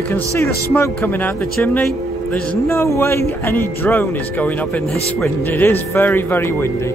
You can see the smoke coming out the chimney. There's no way any drone is going up in this wind. It is very, very windy.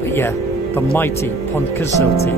But yeah, the mighty Pontcysyllte.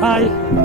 Hi.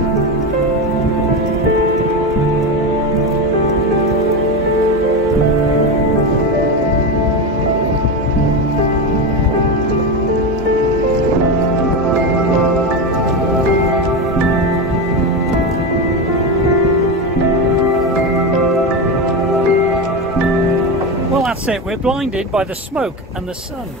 That's it, we're blinded by the smoke and the sun.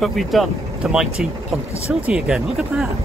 But we've done the mighty Pontcysyllte again. Look at that.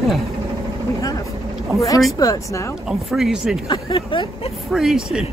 Yeah. We have. I'm We're experts now. I'm freezing. freezing.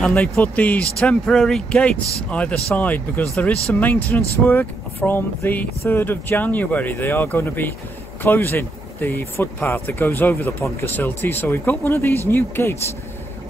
and they put these temporary gates either side because there is some maintenance work from the 3rd of January. They are going to be closing the footpath that goes over the Pontcysyllte. So we've got one of these new gates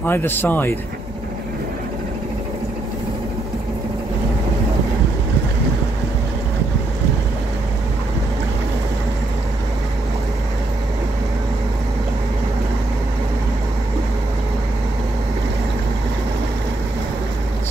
either side.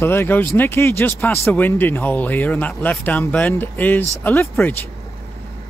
So there goes Nicky just past the winding hole here and that left hand bend is a lift bridge.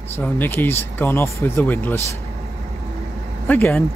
So Nicky's gone off with the windlass. Again.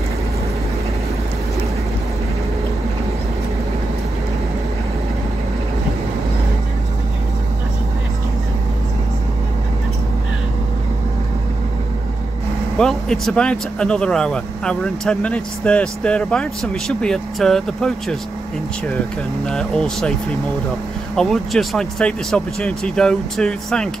Well, it's about another hour, hour and ten minutes there, thereabouts, and we should be at uh, the Poachers in Chirk and uh, all safely moored up. I would just like to take this opportunity, though, to thank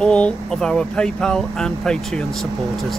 all of our PayPal and Patreon supporters.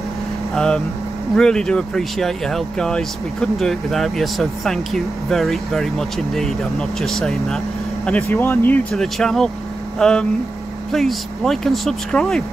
Um, really do appreciate your help, guys. We couldn't do it without you, so thank you very, very much indeed. I'm not just saying that. And if you are new to the channel, um, please like and subscribe.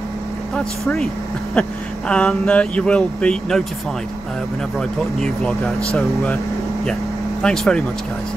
That's free. and uh, you will be notified uh, whenever I put a new vlog out. So, uh, yeah, thanks very much, guys.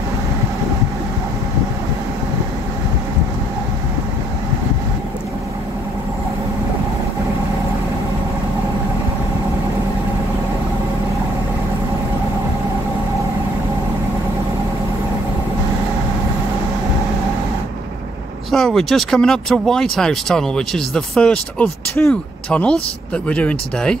So we're just coming up to White House Tunnel, which is the first of two tunnels that we're doing today.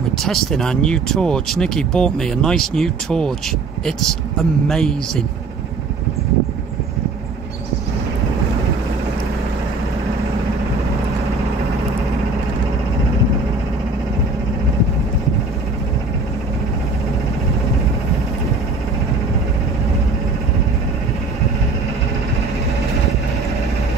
We're testing our new torch. Nicky bought me a nice new torch. It's amazing.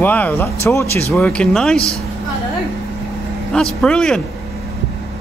Wow, that torch is working nice. I know. That's brilliant.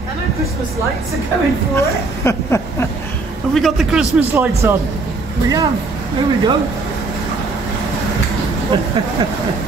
And our Christmas lights are going for it. Have we got the Christmas lights on? We have. There we go.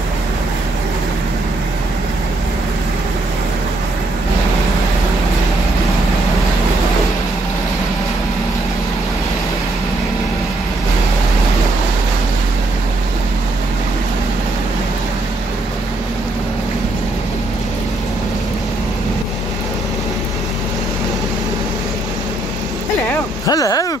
Hello. Hello.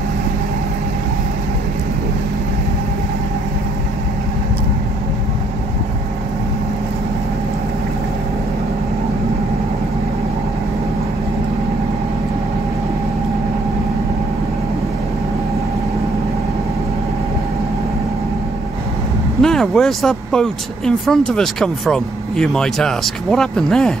Now, where's that boat in front of us come from, you might ask? What happened there?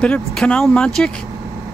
Bit of canal magic?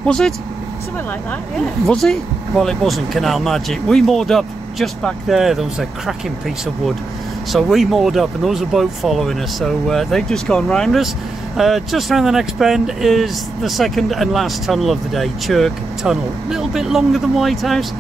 Was it? Something like that, yeah. Was it? Well, it wasn't canal magic. We moored up just back there. There was a cracking piece of wood. So we moored up, and there was a boat following us. So uh, they've just gone round us. Uh, just around the next bend is the second and last tunnel of the day, Chirk Tunnel. A little bit longer than White House,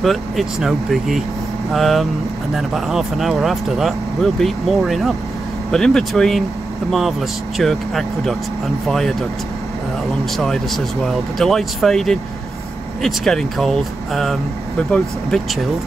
but it's no biggie. Um, and then about half an hour after that, we'll be mooring up. But in between, the marvellous Chirk Aqueduct and Viaduct uh, alongside us as well. But the light's fading. It's getting cold. Um, we're both a bit chilled.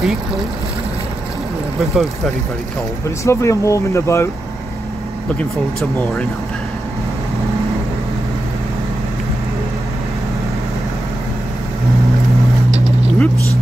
Are you cold? Yeah, we're both very, very cold. But it's lovely and warm in the boat. Looking forward to mooring up. Oops.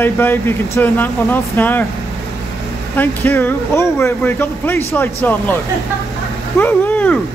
Okay, babe, you can turn that one off now. Thank you. Oh, we, we've got the police lights on, look. Woo woo!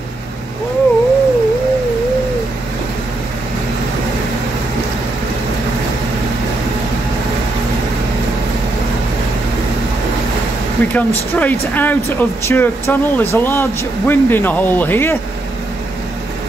We come straight out of Chirk Tunnel. There's a large winding a hole here.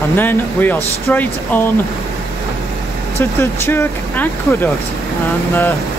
And then we are straight on to the Chirk Aqueduct. And uh,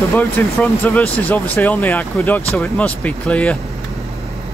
the boat in front of us is obviously on the aqueduct, so it must be clear.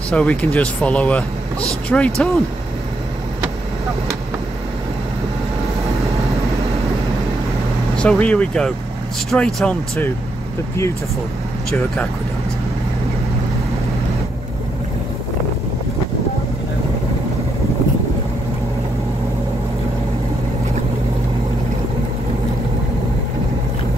So we can just follow her straight on. So here we go, straight on to the beautiful Chirk Aqueduct.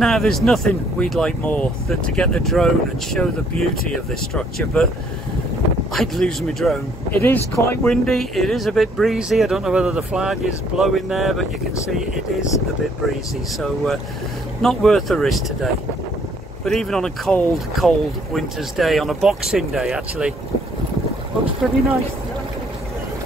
Now, there's nothing we'd like more than to get the drone and show the beauty of this structure, but I'd lose my drone. It is quite windy, it is a bit breezy. I don't know whether the flag is blowing there, but you can see it is a bit breezy, so uh, not worth the risk today. But even on a cold, cold winter's day, on a boxing day actually, looks pretty nice.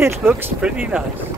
It looks pretty nice.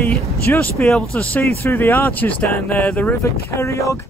may just be able to see through the arches down there the River Ceiriog.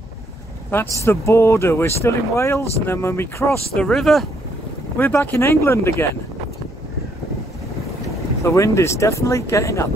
That's the border. We're still in Wales, and then when we cross the river, we're back in England again. The wind is definitely getting up.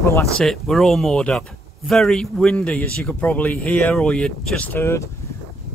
Well, that's it. We're all moored up. Very windy, as you could probably hear or you just heard.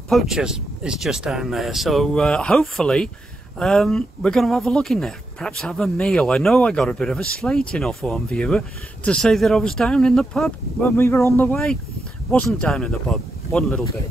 Poachers is just down there, so uh, hopefully um, we're going to have a look in there. Perhaps have a meal. I know I got a bit of a slating off one viewer to say that I was down in the pub when we were on the way. Wasn't down in the pub, one little bit.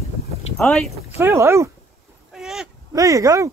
Hi, say hello. There you go.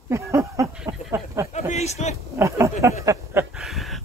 happy Easter.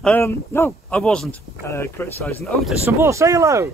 Um, no, I wasn't uh, criticising. Oh, there's some more. Say hello.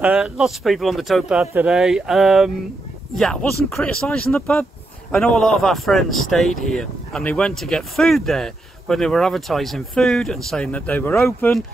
uh, lots of people on the towpath today. Um, yeah, I wasn't criticising the pub. I know a lot of our friends stayed here and they went to get food there when they were advertising food and saying that they were open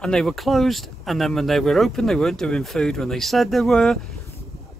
and they were closed. And then when they were open, they weren't doing food when they said they were.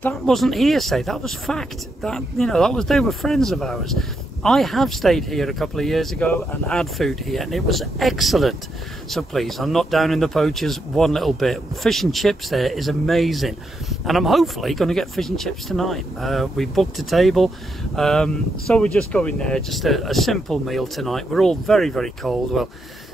That wasn't hearsay. That was fact. That you know, that was they were friends of ours. I have stayed here a couple of years ago and had food here, and it was excellent. So please, I'm not down in the poachers one little bit. Fish and chips there is amazing, and I'm hopefully going to get fish and chips tonight. Uh, we booked a table, um, so we're just going there. Just a, a simple meal tonight. We're all very very cold. Well,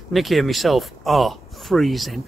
Nikki and myself are freezing.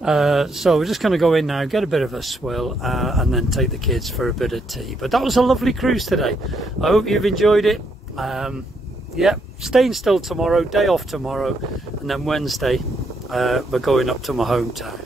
Uh, so we're just going to go in now, get a bit of a swill, uh, and then take the kids for a bit of tea. But that was a lovely cruise today. I hope you've enjoyed it. Um, yeah, staying still tomorrow, day off tomorrow, and then Wednesday uh, we're going up to my hometown.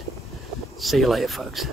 See you later, folks.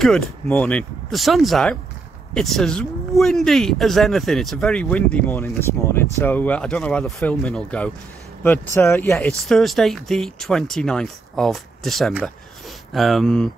Good morning. The sun's out. It's as windy as anything. It's a very windy morning this morning, so uh, I don't know how the filming will go. But uh, yeah, it's Thursday, the 29th of December. Um,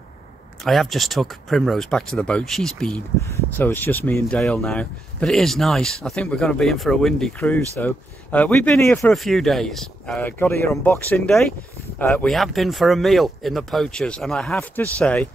I have just took Primrose back to the boat. She's been, so it's just me and Dale now. But it is nice. I think we're going to be in for a windy cruise, though. Uh, we've been here for a few days. Uh, got here on Boxing Day. Uh, we have been for a meal in the Poachers, and I have to say,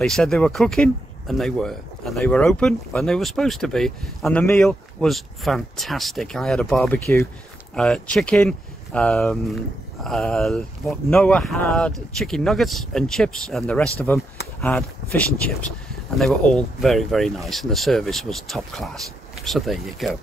they said they were cooking, and they were. And they were open when they were supposed to be. And the meal was fantastic. I had a barbecue uh, chicken. Um, uh, what Noah had chicken nuggets and chips, and the rest of them had fish and chips. And they were all very, very nice, and the service was top class. So there you go.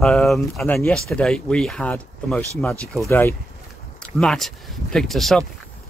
Um, and then yesterday we had the most magical day. Matt picked us up,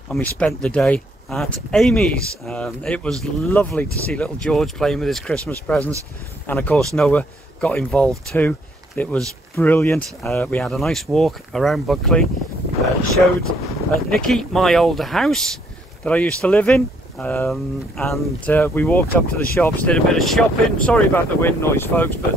and we spent the day at Amy's. Um, it was lovely to see little George playing with his Christmas presents, and of course Noah got involved too. It was brilliant. Uh, we had a nice walk around Buckley. Uh, showed uh, Nikki my old house that I used to live in, um, and uh, we walked up to the shops, did a bit of shopping. Sorry about the wind noise, folks, but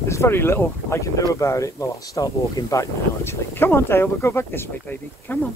there's very little I can do about it. Well, I'll start walking back now. Actually, come on, Dale. We'll go back this way, baby. Come on.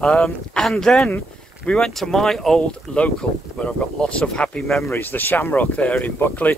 Um, and then we went to my old local where I've got lots of happy memories, the Shamrock there in Buckley.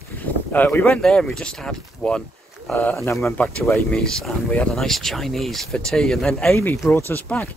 Uh, we went there and we just had one. Uh, and then went back to Amy's and we had a nice Chinese for tea. And then Amy brought us back.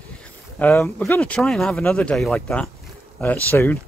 Um, we're going to try and have another day like that uh, soon,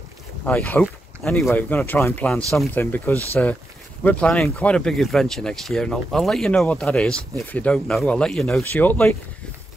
I hope. Anyway, we're going to try and plan something because uh, we're planning quite a big adventure next year, and I'll, I'll, let you know what that is. If you don't know, I'll let you know shortly.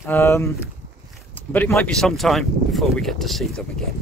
Um, but it might be some time before we get to see them again.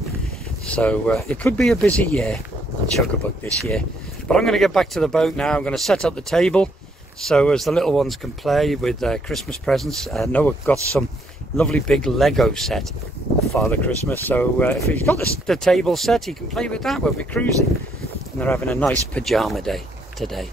So uh, it could be a busy year on Chugabug this year. But I'm going to get back to the boat now. I'm going to set up the table so as the little ones can play with their Christmas presents. Uh, Noah got some lovely big Lego set for Father Christmas. So uh, if he's got the, the table set, he can play with that. We'll be cruising, and they're having a nice pajama day today.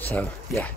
So yeah,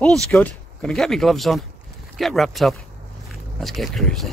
all's good. Gonna get my gloves on, get wrapped up. Let's get cruising.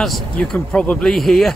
As you can probably hear,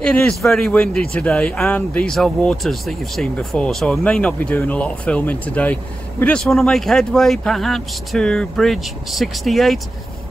it is very windy today, and these are waters that you've seen before, so I may not be doing a lot of filming today. We just want to make headway, perhaps to Bridge 68,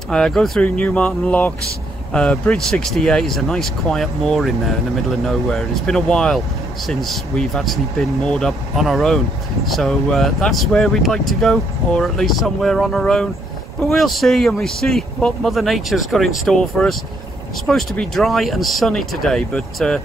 uh, go through New Marton Locks. Uh, Bridge 68 is a nice quiet moor in there in the middle of nowhere. and It's been a while since we've actually been moored up on our own, so uh, that's where we'd like to go, or at least somewhere on our own. But we'll see, and we see what Mother Nature's got in store for us. It's supposed to be dry and sunny today, but uh,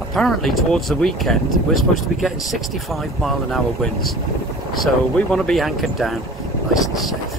apparently towards the weekend we're supposed to be getting 65 mile an hour winds. So we want to be anchored down nice and safe.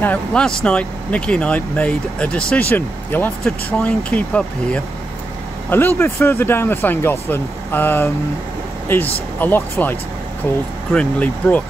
Now, last night, Nikki and I made a decision. You'll have to try and keep up here. A little bit further down the Llangollen um, is a lock flight called Grindley Brook.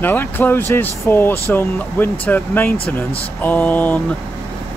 Now, that closes for some winter maintenance on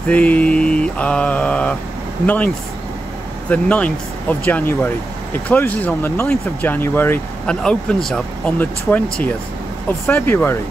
the uh, 9th, the 9th of January. It closes on the 9th of January and opens up on the 20th of February.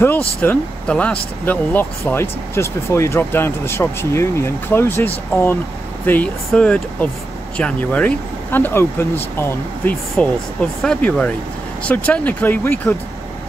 Hurleston, the last little lock flight, just before you drop down to the Shropshire Union, closes on the 3rd of January and opens on the 4th of February. So technically, we could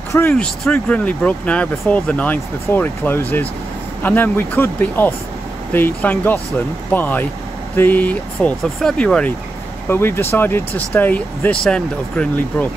cruise through Grindley Brook now before the 9th, before it closes, and then we could be off the Llangollen by the 4th of February. But we've decided to stay this end of Grindley Brook,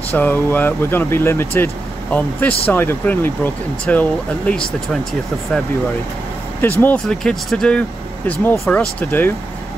so uh, we're going to be limited on this side of Grindley Brook until at least the 20th of February. There's more for the kids to do, there's more for us to do,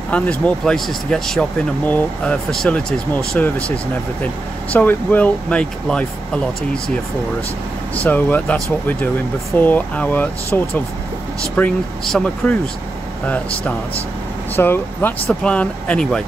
and there's more places to get shopping and more uh, facilities, more services and everything. So it will make life a lot easier for us. So uh, that's what we're doing before our sort of spring summer cruise uh, starts. So that's the plan anyway.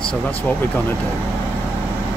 So that's what we're going to do.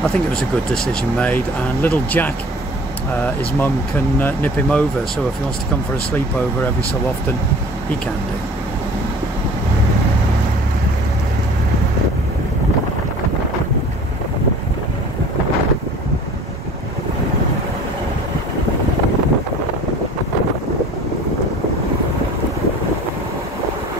I think it was a good decision made, and little Jack his mum can uh, nip him over. So if he wants to come for a sleepover every so often, he can do.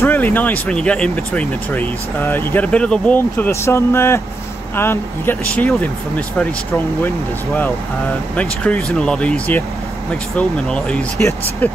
It's really nice when you get in between the trees. Uh, you get a bit of the warmth of the sun there and you get the shielding from this very strong wind as well. Uh, makes cruising a lot easier, makes filming a lot easier too.